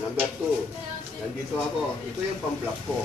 Number two, nandito ako. Ito yung pang-block ko.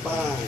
Bang!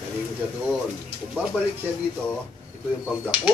Dali ko siya doon. Kung babalik siya dito, ito yung pang-block ko.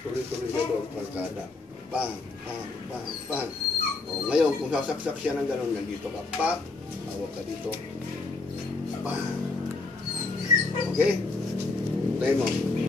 Tuloy-tuloy siya doon, pagkada. Bang! Bang! Bang! Bang! O, ngayon, kung sasaksak siya ng gano'n, nandito ka, pa, hawak ka dito. Bang! Okay? Tayo mo.